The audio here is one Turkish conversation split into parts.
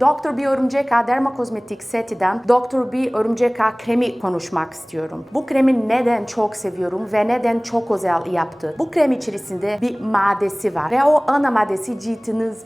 Dr. B Örümcek Ağı Dermakozmetik setinden Dr. B Örümcek Ağı kremi konuşmak istiyorum. Bu kremi neden çok seviyorum ve neden çok özel yaptı? Bu krem içerisinde bir maddesi var ve o ana maddesi cildiniz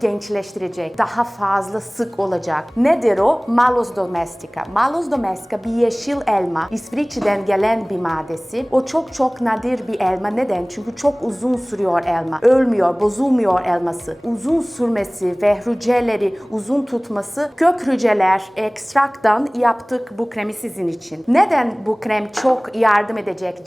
gençleştirecek, daha fazla sık olacak. Nedir o? Malus domestica. Malus domestica bir yeşil elma, İsviçre'den gelen bir maddesi. O çok çok nadir bir elma. Neden? Çünkü çok uzun sürüyor elma. Ölmüyor, bozulmuyor elması. Uzun sürmesi ve hücreleri uzun tutması kök hücreler ekstraktan yaptık bu kremi sizin için. Neden bu krem çok yardım edecek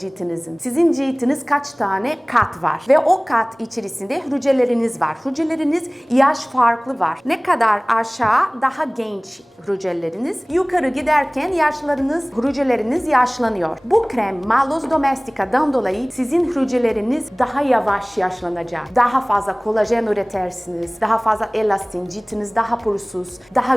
cildinizin? Sizin cildiniz kaç tane kat var ve o kat içerisinde hücreleriniz var. Hücreleriniz yaş farklı var. Ne kadar aşağı daha genç hücreleriniz. Yukarı giderken yaşlarınız, hücreleriniz yaşlanıyor. Bu krem Malus Domestica'dan dolayı sizin hücreleriniz daha yavaş yaşlanacak. Daha fazla kolajen üretersiniz. Daha fazla elastin, cildiniz daha pürüzsüz, daha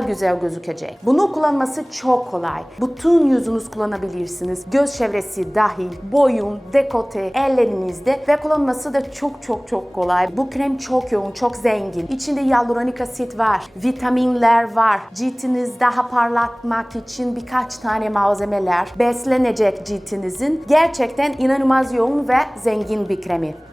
güzel gözükecek. Bunu kullanması çok kolay. Bütün yüzünüz kullanabilirsiniz. Göz çevresi dahil, boyun, dekote, ellerinizde ve kullanması da çok çok çok kolay. Bu krem çok yoğun, çok zengin. İçinde hyaluronik asit var, vitaminler var. Cildiniz daha parlatmak için birkaç tane malzemeler. Beslenecek cildinizin gerçekten inanılmaz yoğun ve zengin bir kremi.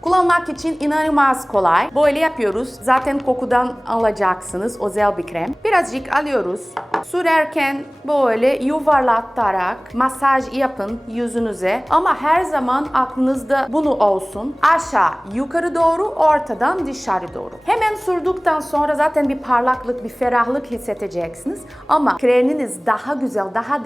Kullanmak için inanılmaz kolay. Böyle yapıyoruz. Zaten kokudan alacaksınız. Özel bir krem. Birazcık alıyoruz. Sürerken böyle yuvarlatarak masaj yapın yüzünüze. Ama her zaman aklınızda bunu olsun. Aşağı yukarı doğru, ortadan dışarı doğru. Hemen sürdükten sonra zaten bir parlaklık, bir ferahlık hissedeceksiniz. Ama kreminiz daha güzel, daha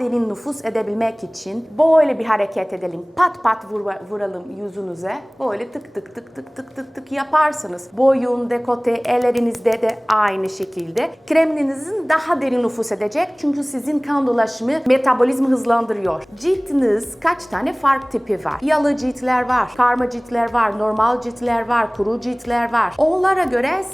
derin nüfus edebilmek için böyle bir hareket edelim. Pat pat vur- vuralım yüzünüze. Böyle tık tık tık tık tık tık tık yaparsınız. Boyun, dekote, ellerinizde de aynı şekilde. Kreminizin daha derin nüfus edecek çünkü sizin kan dolaşımı metabolizmi hızlandırıyor. Cildiniz kaç tane fark tipi var? Yalı ciltler var, karma ciltler var, normal ciltler var, kuru ciltler var. Onlara göre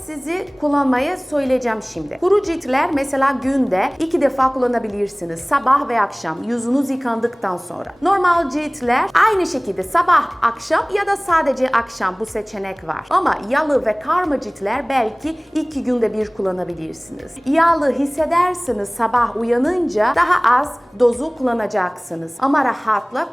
sizi kullanmaya söyleyeceğim şimdi. Kuru ciltler mesela günde iki defa kullanabilirsiniz. Sabah ve akşam yüzünüz yıkandıktan sonra. Normal ciltler aynı şekilde sabah, akşam ya da sadece akşam bu seçenek var. Ama yalı ve karma ciltler belki iki günde bir kullanabilirsiniz. Yağlı hissederseniz sabah uyanınca daha az dozu kullanacaksınız. Ama rahatla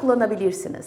kullanabilirsiniz.